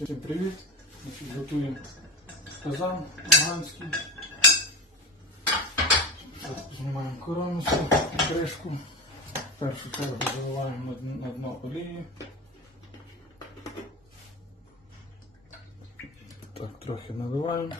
Всім привіт! Значить, готуємо казан афганський. Знімаємо короночку, кришку. Першу чергу заливаємо на дно- на дно олії. Так, трохи наливаємо.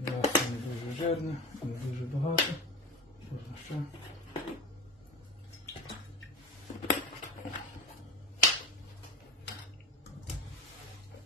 М'ясо не дуже жирне, не дуже багато. Можна ще.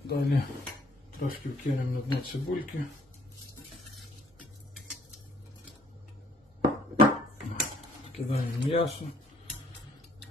Далі трошки вкинемо на дно цибульки. Кидаємо м'ясо.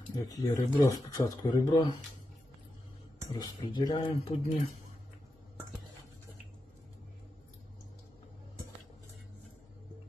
Як є ребро, спочатку ребро. Розподіляємо по дні.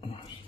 Ось.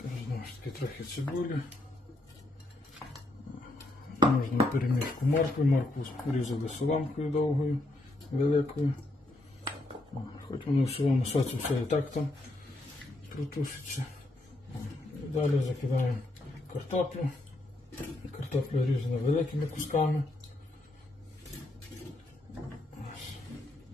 Знову ж таки трохи цибулі. Перемішку моркви. Моркву різали соломкою довгою, великою. Хоч воно в своєму соці все і так там протушиться. Далі закидаємо картоплю. Картоплю різано великими кусками.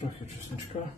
Трохи чесничка.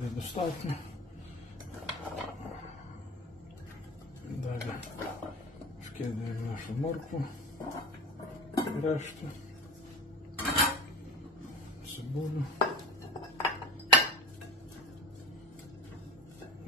Думаю, буде достатньо. Далі вкидаємо нашу моркву, решту, цибулю.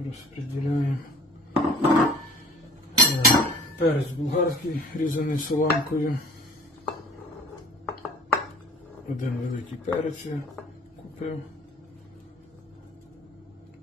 Розподіляємо. Е, Перець болгарський різаний соломкою. Один великий перець я купив.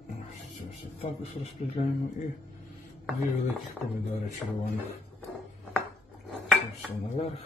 Це все також розподіляємо і дві великих помідори червоних. Це все наверх.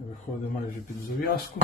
Виходить майже під зав'язку.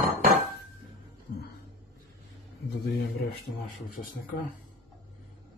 Додаємо решту нашого чесника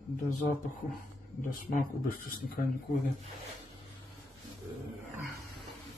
до запаху, до смаку, без чесника нікуди.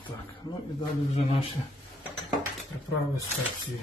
Так, ну і далі вже наші приправи спеції.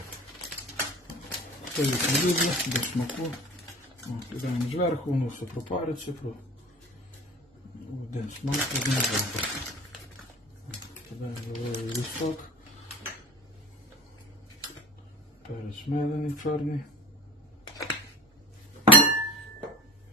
Хто їх не до смаку. Кидаємо зверху, воно все пропариться, про один смак, один запах. Кидаємо лавровий листок. Перець мелений чорний.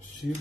Сіль.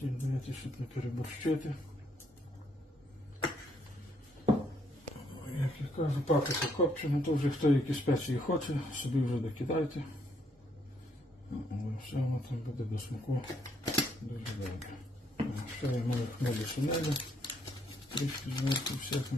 Сіль дивіться, щоб не переборщити. Як я кажу, паприка копчена, то вже хто які спеції хоче, собі вже докидайте. Ну, Але все воно там буде до смаку дуже добре. Ще я маю хмелі шинелі, трішки зверху всяке.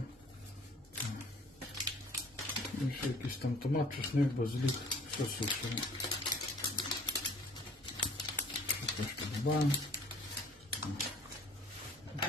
І ще якийсь там томат, чесник, базилік, все сушено. Ще трошки додаємо.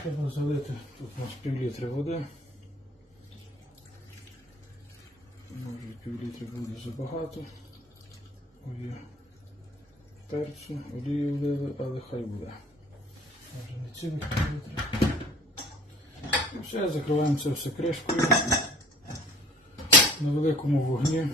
Треба залити, тут у нас пів літри води. Може пів літри буде забагато. Олія перцю, олію влили, але хай буде. Може не цілих пів літри. І все, закриваємо це все кришкою. На великому вогні.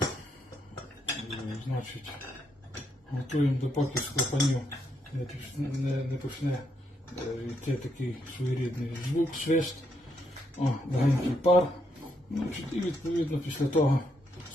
І, значить, готуємо допоки з клапанів не, не, не почне йти такий своєрідний звук, свист, о, легенький пар. Значить, і відповідно після того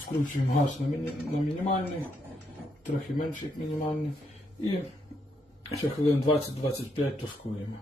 скручуємо газ на, міні, на мінімальний, трохи менше як мінімальний. І ще хвилин 20-25 тушкуємо.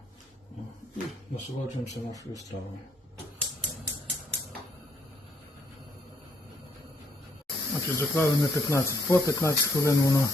І насолоджуємося нашою стравою. Заклали ми 15 по 15 хвилин воно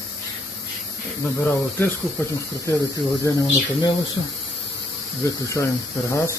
набирало тиску, потім скрутили півгодини, воно томилося. Виключаємо пергаз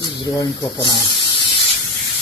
і зриваємо клапана.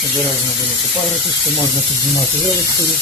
Обережно буде попаритись, то можна підзнімати вилочкою,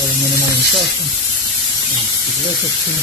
але ми не маємо часу. Підвиточкою.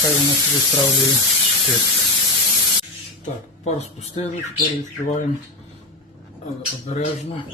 Хай воно собі справлює тиск. Так, пар спустили, тепер відкриваємо обережно.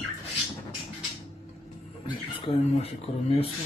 Відпускаємо наші коромисли.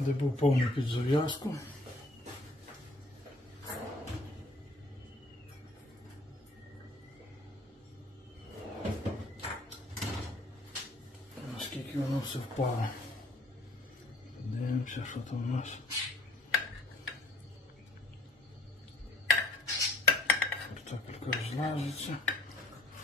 Де був повний під зав'язку. Наскільки воно все впало. Дивимося, що там у нас. Картопелька розлазиться.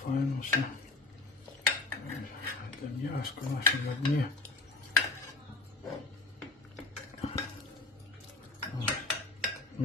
Файно все. Для м'яска наші на дні.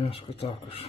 М'яско також.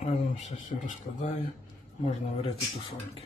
Гарно все все розкладає. Можна варити тушонки.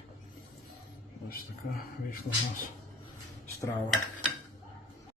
Ось така вийшла у нас страва.